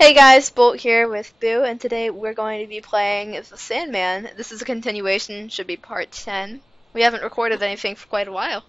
Hey guys, Bolt here with Boo, and today we're going to be playing The Sandman. This is a continuation, should be part 10. We haven't recorded anything for quite a while.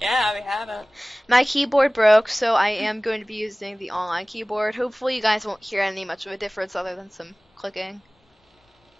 Yeah, we haven't. My keyboard broke, so I am going to be using the online keyboard. Hopefully you guys won't hear any much of a difference other than some clicking.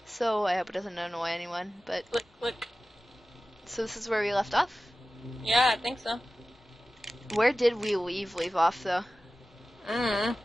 So I hope it doesn't annoy anyone, but Click, click. so this is where we left off. Yeah, I think so. Where did we leave leave off though? Mm.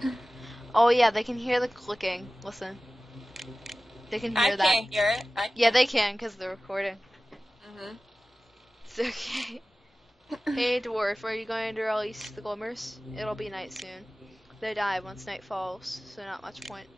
Oh yeah, they can hear the clicking. Listen. They can hear I that. can't hear it. I Yeah, they can because they're recording. hmm It's okay. hey, dwarf, are you going to release the glimmers? It'll be night soon. They die once night falls, so not much point.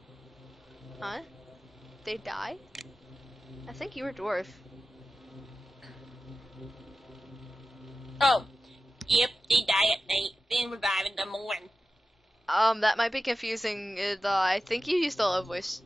Huh? They die? I think you were dwarf. Oh. Yep, they die at night, then revive in the morning. Um, that might be confusing. Uh, I think you used a low voice.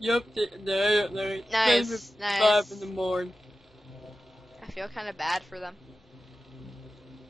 Yep, at night, Nice, nice. the morning. I feel kind of bad for them.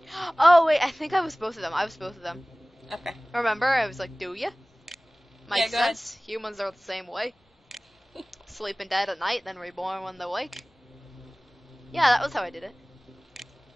Oh wait, I think I was both of them. I was both of them. Okay. Remember, I was like, "Do ya?" Makes ahead. sense. Humans are the same way. Sleeping dead at night, then reborn when they wake. Yeah, that was how I did it.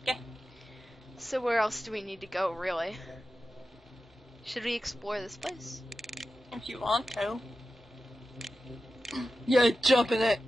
Okay. So where else do we need to go, really? Should we explore this place? If you want to. Yeah, jump in it.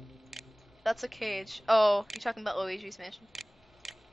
That's a cage. Oh, you're talking about Luigi's Mansion.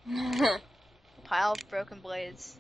Pile of broken blades.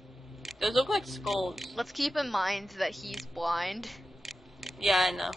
Those look like skulls. Let's keep in mind that he's blind. Yeah, I know.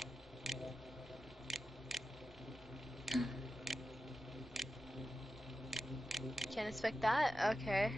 Can't expect that? Okay.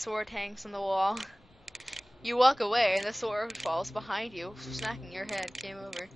Sword hangs on the wall. You walk away and the sword falls behind you, smacking your head. Game over.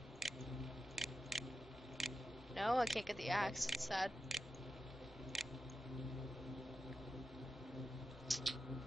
No, I can't get the axe. It's sad.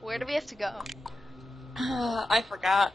Where do we have to go? I forgot.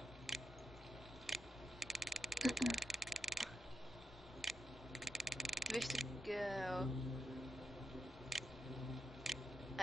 We have to go?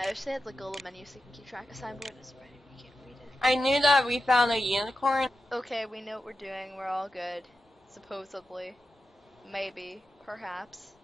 I wish they had like a little menu so you can keep track. A signboard is right. You can't read it. I knew that we found a unicorn. Okay, we know what we're doing. We're all good. Supposedly. Maybe. Perhaps.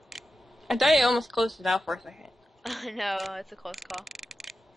I thought you almost closed it out for a second. no, it's a close call.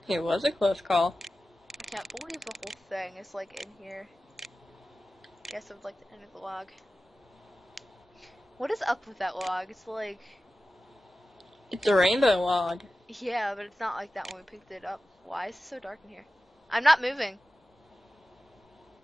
It was a close call. I can't believe the whole thing is like in here. I Guess it was like the end of the log. What is up with that log? It's like, It's a rainbow log. yeah, but it's not like that when we picked it up. Why is it so dark in here? I'm not moving.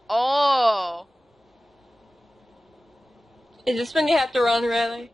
Oh! Is this when you have to run, Riley?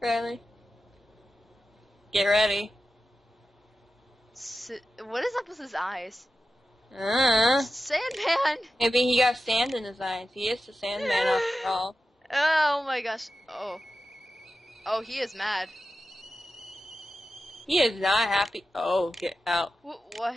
Riley? Get ready. S what is up with his eyes? Uh, Sandman! maybe he got sand in his eyes. He is the Sandman after all. Oh my gosh. Oh. Oh, he is mad. He is not happy. Oh, get out. Wh- what?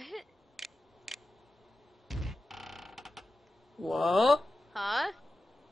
Whoa. Huh?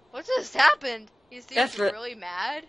What just happened? He seems That's really mad.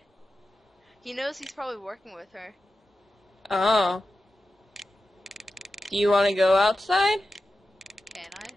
He knows he's probably working with her. Oh. Do you want to go outside? Can I?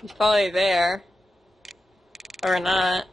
He's probably there. Or not.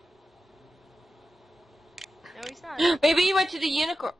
No, he's not. Maybe he went to the unicorn.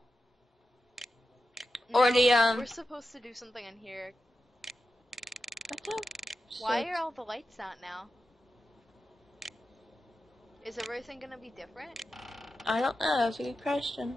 Or No, the, um- We're supposed to do something in here. What the Why shit? are all the lights out now? Is everything gonna be different? I don't know. That's a good question.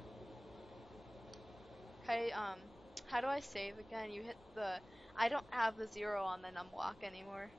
Hey, um, how do I save again? You hit the. I don't have the zero on the numlock anymore.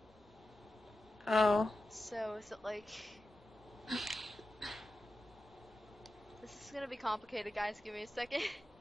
Oh. So is it like? this is gonna be complicated, guys. Give me a second.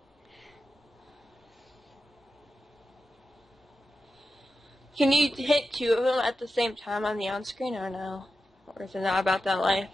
Can you hit two of them at the same time on the on screen or no? Or is it not about that life?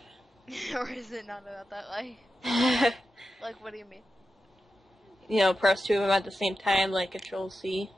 or is it not about that life? Like, what do you mean? you know, press two of them at the same time, like Control C.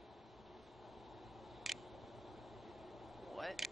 What?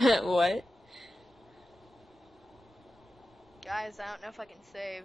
what? Guys, I don't know if I can save.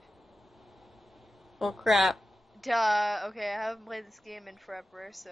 Oh crap. Duh. Okay, I haven't played this game in forever, so.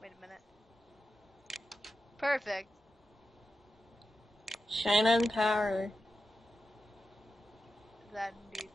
Wait a minute. Perfect. Shine on power. That indeed.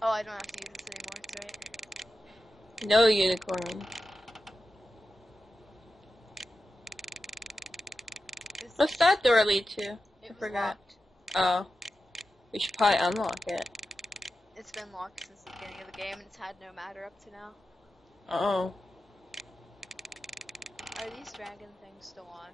Oh, I don't have to use this anymore, it's right. No unicorn. What's that door lead to? I forgot. locked. Oh. We should probably unlock it. It's been locked since the beginning of the game and it's had no matter up to now. Uh oh. Are these dragon things still on?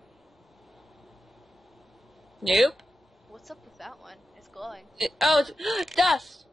Nope. What's up with that one? It's glowing. It, oh, it's dust.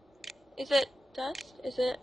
Is it dust? Is it?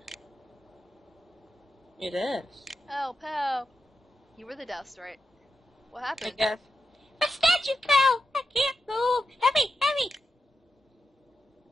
It is. Oh, pal. You were the dust, right? What I happened? guess. A statue fell. I can't move. Heavy, heavy.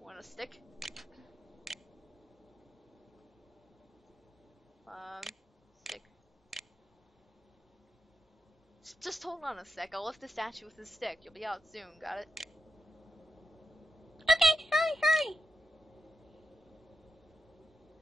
Want a stick? Um, stick. Just hold on a sec. I'll lift the statue with the stick. You'll be out soon. Got it? Okay, hurry, hurry.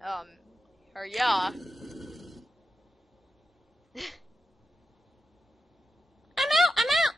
Um, or yeah. I'm out. I'm out.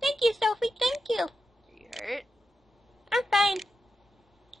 Thank you, Sophie. Thank you. you hurt? I'm fine.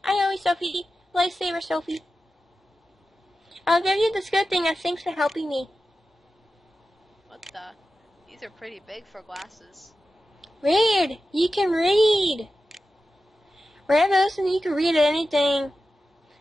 I know you, Sophie. Lifesaver, Sophie. I'll give you this good thing as thanks for helping me. What the? These are pretty big for glasses. Read. You can read. Those and you can read anything.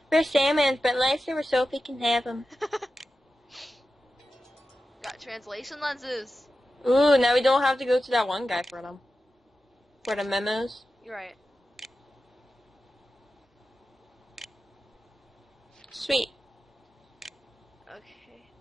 They're salmons, but Lifesaver Sophie can have them. Got translation lenses. Ooh, now we don't have to go to that one guy for them. For the memos. You're right. Sweet.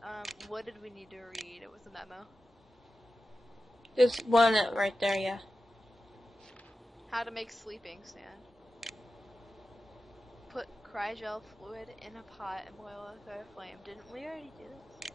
Um, what did we need to read? It was a memo. There's one right there, yeah. How to make sleeping sand. Put cryogel fluid in a pot and boil it over a flame. Didn't we already do this?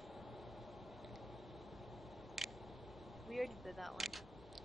We already did that one.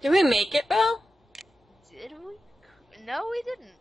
Did we make it, Belle? Did we? No, we didn't.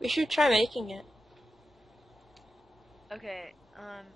We should try making it. Okay, um.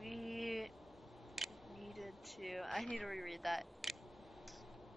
We needed to. I need to reread that.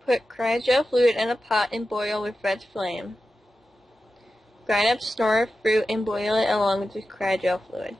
Put cryogel fluid in a pot and boil with red flame. Grind up snore fruit and boil it along with the cryogel fluid.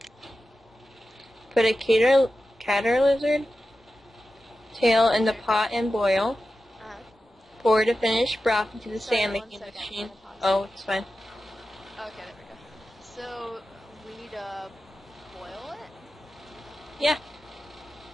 Put a cater, cater lizard tail in the pot and boil. Uh, Pour the finished broth into the Sorry, sand making machine. Oh, it's fine. okay, there we go. So, we need to boil it? Yeah.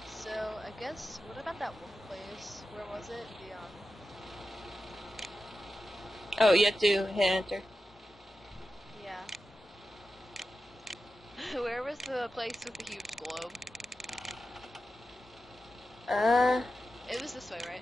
So, I guess, what about that one place? Where was it? The, um. Oh, you have to hit enter. Yeah. Where was the place with the huge globe? Uh, It was this way, right?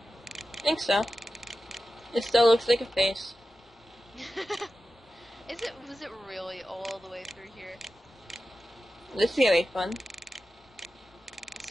I think so. It still looks like a face. Is it? Was it really all the way through here? This is gonna be fun.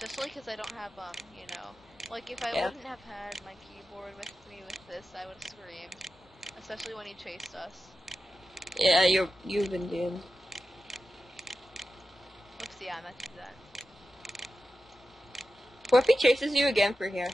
Especially because I don't have, um, you know, like if I Yeah. wouldn't have had my keyboard with me with this, I would have screamed. Especially when he chased us. Yeah, you're you've been doomed. Oops, yeah, I meant to do that. What if he chases you again for here?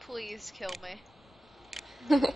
Please kill me.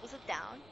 Was it down?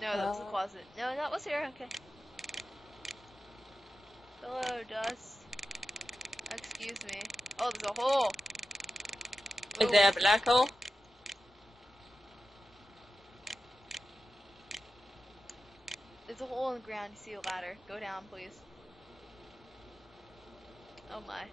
No, that's the Uh. closet. No, that was here. Okay. Hello, Dust. Excuse me. Oh, there's a hole. Is Ooh. there a black hole? There's a hole in the ground. You see a ladder. Go down, please. Oh my.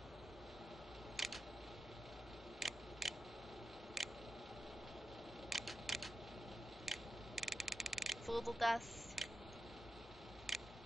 It's a little dust.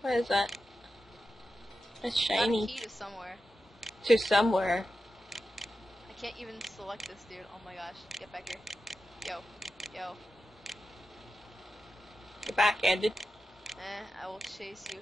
What is that? It's Got a shiny. key to somewhere. To somewhere. I can't even select this dude. Oh my gosh. Get back here. Yo. Yo. You're backhanded. Eh, I will chase you.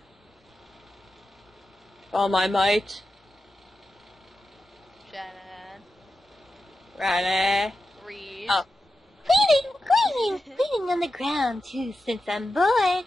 All my might. Shannon. Ready? Read. Oh. Cleaning, cleaning, cleaning on the ground too, since I'm bored.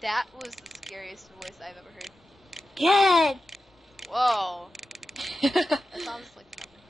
That was the scariest voice I've ever heard. Good. Whoa. That sounds like nothing.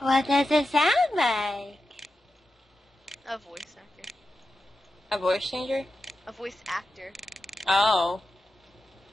What does it sound like? A voice actor. A voice changer? A voice actor. Oh.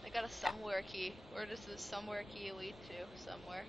I got a somewhere key. Where does the somewhere key lead to? Somewhere.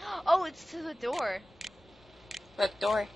Oh, it's to the door. What door?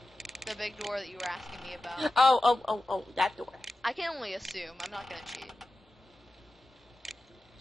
The big door that you were asking me about. Oh, oh, oh, oh, that door. I can only assume. I'm not gonna cheat.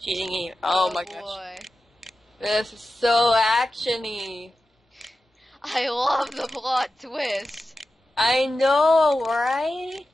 Cheating you. Oh, my gosh. This is so actiony. I love the plot twist. I know, right?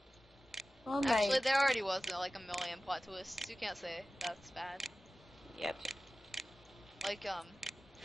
Oh my. Actually, there already was like a million plot twists. You can't say that's bad. Yep. Like um,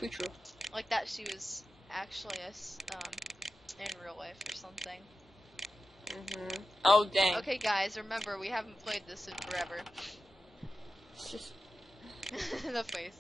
true. like that she was actually a um in real life or something. Mhm. Oh dang. Okay, guys, remember we haven't played this in forever. It's just the face.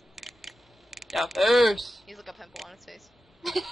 the first. He's like a pimple on his face.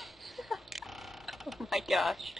oh my gosh.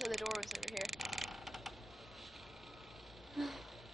So the door was over here.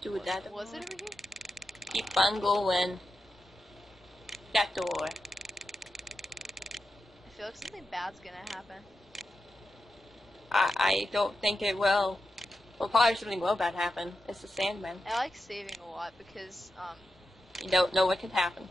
Do Was, that. was it over here? Keep on going. That door. I feel like something bad's gonna happen. I I don't think it will. Well, probably something will bad happen. It's the Sandman. I like saving a lot because um, You don't know what can happen.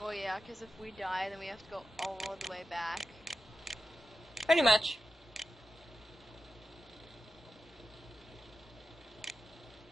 well yeah, because if we die, then we have to go all the way back. Pretty much.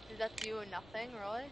Did that do nothing, really?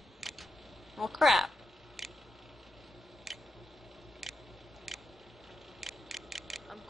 Well, crap.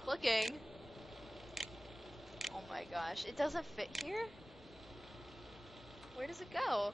I'm. Oh my gosh, it doesn't fit here? Where does it go?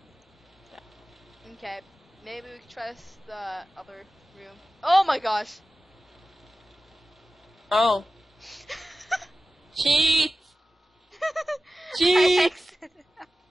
Okay, maybe we could try this, the other room. Oh my gosh! Oh. Cheat! Cheat!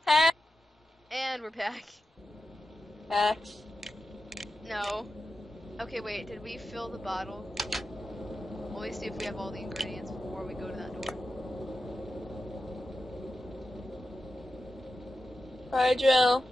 Hex! and we're back. Hex. No. Okay, wait, did we fill the bottle? Me see if we have all the ingredients before we go to that door. Hydro.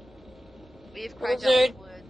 We have Wizard. cryogel fluid.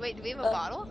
Wait, do we have a Uh, bottle?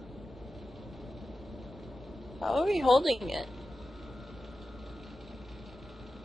How are we holding it?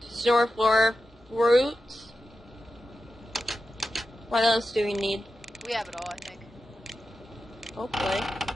Store floor roots. What else do we need? We have it all, I think. Hopefully.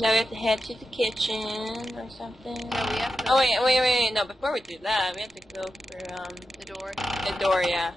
Now we have to head to the kitchen or something. No, we have to. Oh wait, wait, wait, wait, no, before we do that, we have to go through, um, The door. the door, yeah.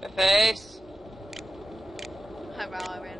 The face. Hi, wow, I ran.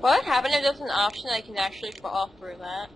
What happened if there's an option I can actually fall through that?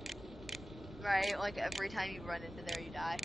Right, like every time you run into there, you die.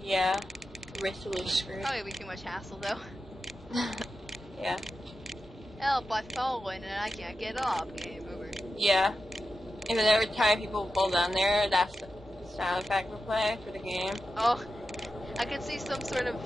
Yeah. Riskily screwed. Probably be too much hassle, though. yeah. Help, I fallen and I can't get up. Game over. Yeah. And then every time people fall down there, that's the sound effect we play for the game. Oh, I could see some sort of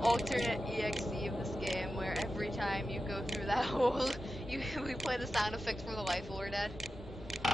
alternate EXE of this game where every time you go through that hole, you we play the sound effect from the Life Alert ad.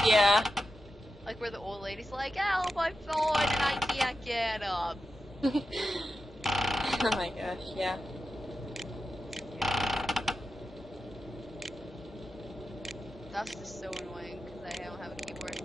Yeah. Like where the old lady's like, help, I've fallen and I can't get up. oh my gosh, yeah. That's just so annoying because I don't have a keyboard.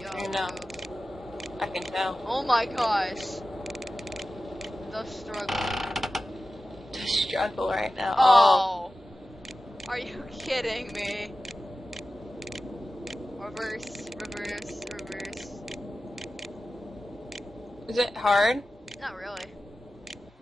Yo, I know. I can tell. Oh my gosh. The struggle. The struggle right now. Oh. oh. Are you kidding me? Reverse, reverse, reverse. Is it hard? Not really.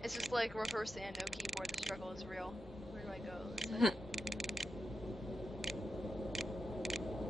It's just like reverse and no keyboard. The struggle is real. Where do I go? This way.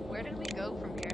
Where did we go from here?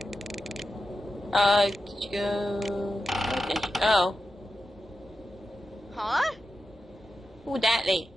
Uh, did you go... Where did you... Oh. Huh? Who that lady?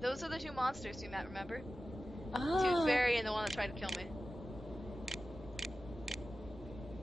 Those are the two monsters you met, remember? Oh. Tooth Fairy and the one that tried to kill me.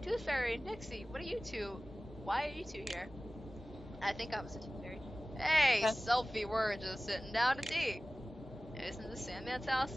Tooth Fairy, Nixie, what are you two? Why are you two here? I think I was a Tooth Fairy. Hey, Huh? selfie, we're just sitting down to tea. Isn't this Sandman's house?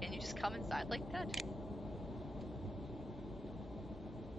Can you just come inside like that?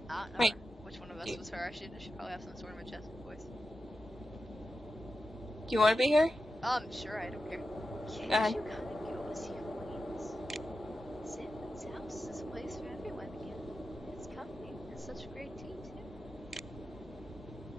I don't know Wait. Which one of us You- was her. I should, I should probably have some sort of majestic voice. Do you want to be here? Um, sure, I don't care. Can't ahead. you come and go with your friends? Sam's house is a place for everyone again. It's company. It's such a great team, too.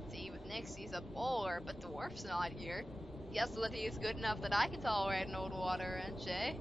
See, with Nix, he's a bowler, but Dwarf's not here. Yes, that is good enough that I can tolerate an old water wrench, eh?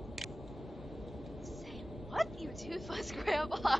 Say what, you toothless grandpa?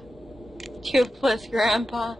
Toothless grandpa.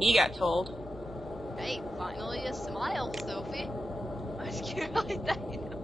He got told. hey, finally a smile, Sophie. I was cute like that, you know.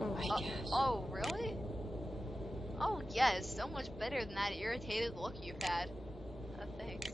Oh my Uh, gosh. Oh, really? Oh, yes, so much better than that irritated look you've had. Uh, thanks.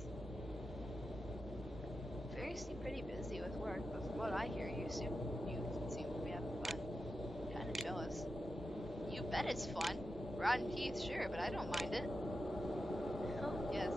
Very seem pretty busy with work, but from what I hear, you seem you seem to be having fun. Kinda jealous. You bet it's fun. Rotten teeth, sure, but I don't mind it. Oh, yes,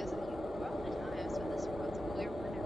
I do visit you all the times, but this one's clear fun.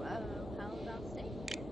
Well, how about staying here?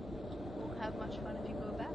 Won't have much fun if you go back?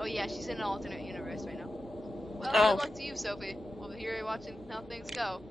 Oh yeah, she's in an alternate universe right now. Well, Oh. good luck to you, Sophie. We'll be here watching how things go.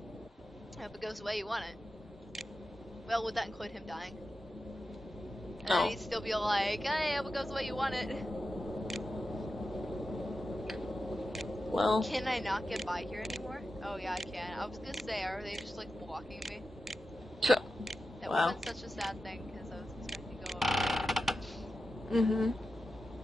I hope it goes the way you want it. Well, would that include him dying? And then Oh. he'd still be like, hey, I hope it goes the way you want it. Well, Can I not get by here anymore? Oh yeah, I can. I was gonna say, are they just like blocking me? Tch. That Wow. would such a sad thing because I was expecting to go over. mm-hmm.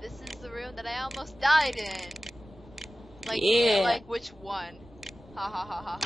This is the room that I almost died in. Like, Yeah. like which one? Ha ha ha ha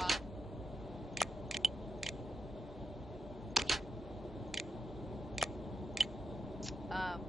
ha. Um,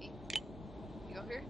key. You go here?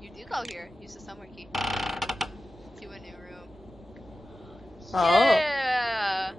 You do go here. Use the somewhere key. To a new room. Oh. Yeah!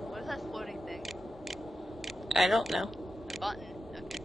What is that floating thing? I don't know. A button. Okay.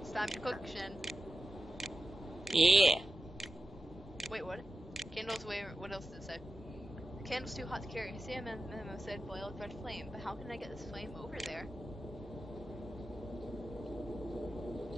It's time to cook, Shin. Yeah. Wait, what? Candles, wait, what else did it say? The candle's too hot to carry. Sam Memo said boil with red flame, but how can I get this flame over there?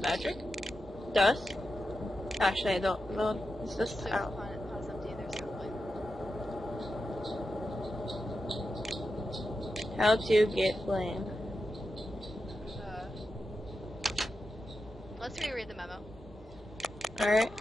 Magic? Dust? Actually, I don't know. Is this? So I don't. pot, pot's empty and there's no How to get flame? Uh, let's reread the memo. All right.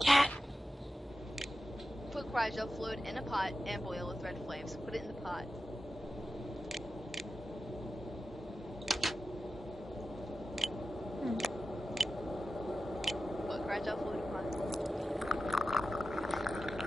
Cat. Put cryogel fluid in a pot and boil with red flames. Put it in the pot. Put cryogel fluid in pot.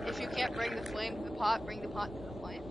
If you can't bring the flame to the pot, bring the pot, bring the pot to the flame.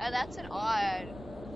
Uh, that's an odd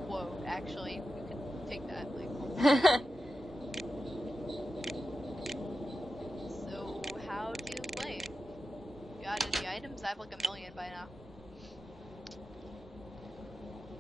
quote, actually. You can take that. Like, so, how do you? You got any items? I have like a million by now.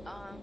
Um.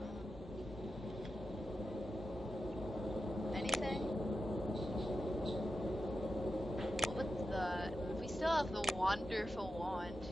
Anything? What's the? We still have the wonderful wand.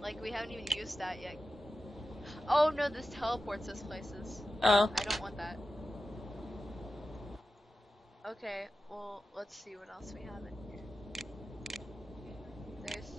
Like we haven't even used that yet. Oh no, this teleports us places. oh. I don't want that. Okay, well, let's see what else we have in here. There's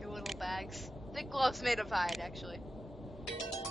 two little bags. Thick gloves made of hide, actually.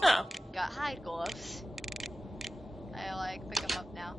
Oh. Got hide gloves. I like pick them up now.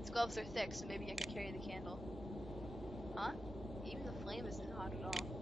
These gloves are thick, so maybe I can carry the candle. Huh? Even the flame isn't hot at all.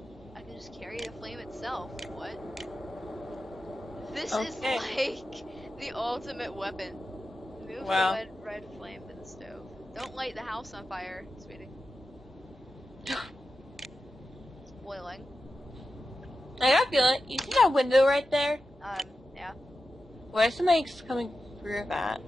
I can just carry the flame itself. What? This is like the ultimate weapon. Move Wow. the red, red flame to the stove. Don't light the house on fire, sweetie. It's boiling. I got a feeling. You see that window right there? Um, yeah. Why is somebody coming through that?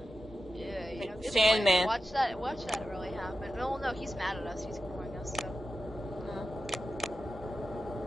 Yeah, you know, Like good Sandman. Watch that. Watch that really happen. No, no, he's mad at us. He's ignoring us. So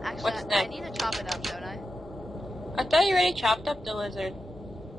actually, What's I, I need to chop it up, don't I? I thought you already chopped up the lizard.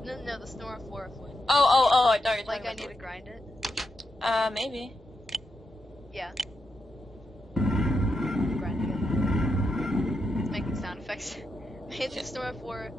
No, no, the flame. Oh, oh, oh! I thought you were Like I need to grind it. Uh, maybe. Yeah. Grinding it. It's making sound effects. Made the Snora for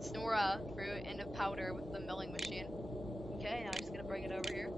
Snora fruit into powder with the milling machine. Okay, now I'm just gonna bring it over here.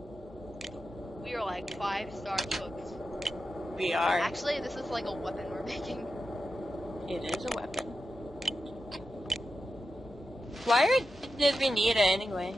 We are like five star cooks. We are. Actually, this is like a weapon we're making. It is a weapon. Why are, did we need it anyway?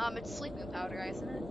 Um, it's sleeping powder, isn't it?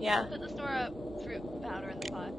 Yeah. Put the Snora fruit powder in the pot.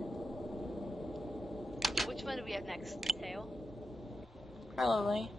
Which one do we have next? Tail? Probably.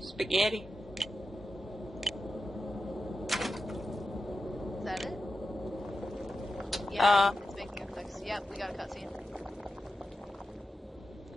Spaghetti. Is that it? Yeah, Uh. it's making effects. Yep, we got a cutscene.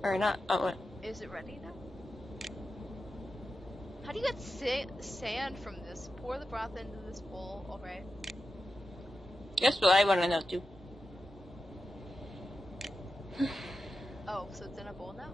Or not. Oh. Is it ready now? How do you get sa- sand from this? Pour the broth into this bowl, alright. Guess what I want to know too. Oh, so it's in a bowl now?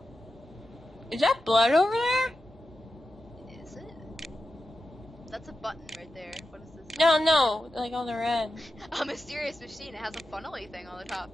Is that blood over there? Is it? That's a button right there. What is this? No, no. Like on the red. A mysterious machine. It has a funnely thing on the top.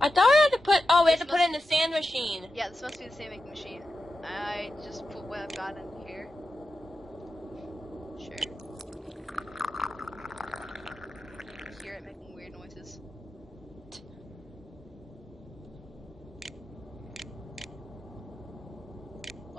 I thought we had to put. Oh, we had to put in the sand machine. Yeah, this must be the same making machine. I just put what I've got in here. Sure. Hear it making weird noises.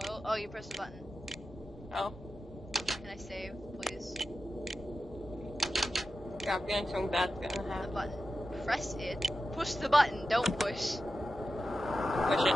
Oh, oh, you pressed the button. Oh, Can I save, please? yeah, I'm feeling something bad's gonna The happen. button. Press it. Push the button. Don't push. Push it.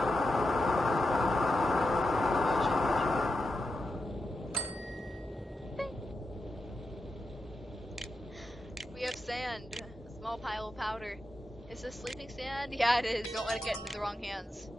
We have sand. A small pile of powder. Is this sleeping sand? Yeah, it is. Don't let it get into the wrong hands.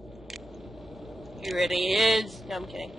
It really is. No, I'm kidding.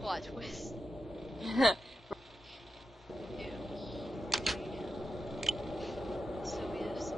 Plot twist. Ew. So we just-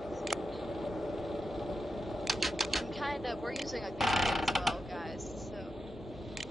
I'm kind of. We're using a guide as well, guys. So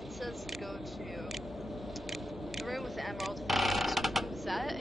it says go to the room with the emerald flames. Was that?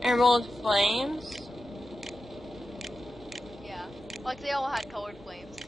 Emerald flames. Yeah. Like they all had colored flames.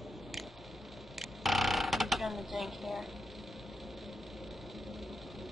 I'm trying to think here.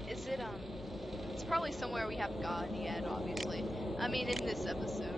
Is it um? It's probably somewhere we haven't gone yet. Obviously. I mean, in this episode.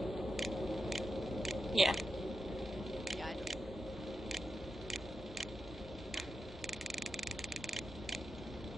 Yeah. Yeah. I know.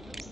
Oops.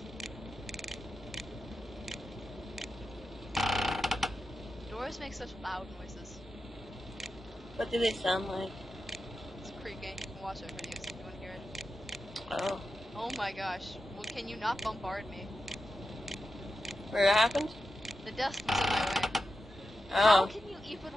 Doors make such loud noises. What do they sound like? It's creaking. You can watch our videos if you want to hear it. Oh. Oh my gosh. Well, can you not bombard me? Where it happened? The dust was in my way. Oh. How can you even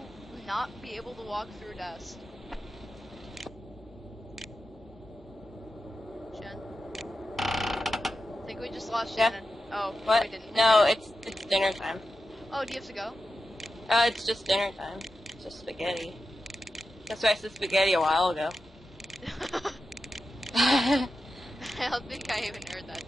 not be able to walk through dust? Shen? I think we just lost Yeah. Shannon. Oh, What? we didn't. No, it's it's dinner time. Oh, do you have to go? Uh, it's just dinner time. It's just spaghetti. That's why I said spaghetti a while ago. I don't think I even heard that.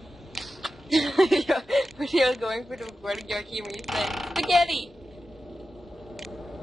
when you were going for the recording, when you said spaghetti.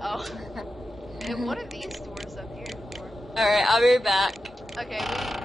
Oh. and what are these doors up here for? All right, I'll be back Okay,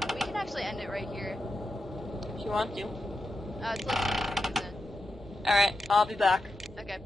we, we can actually end it right here. if you want to. Uh, it's like 20 minutes in. All right, I'll be back. Okay.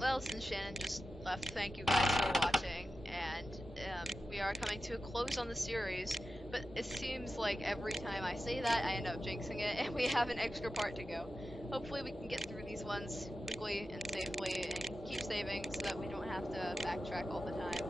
Well, since Shannon just left, thank you guys for watching, and um, we are coming to a close on the series. But it seems like every time I say that, I end up jinxing it, and we have an extra part to go. Hopefully, we can get through these ones quickly and safely, and keep saving so that we don't have to backtrack all the time.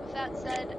With that said,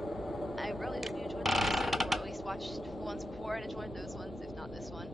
I really hope you enjoyed the episode, or at least watched ones before and enjoyed those ones, if not this one.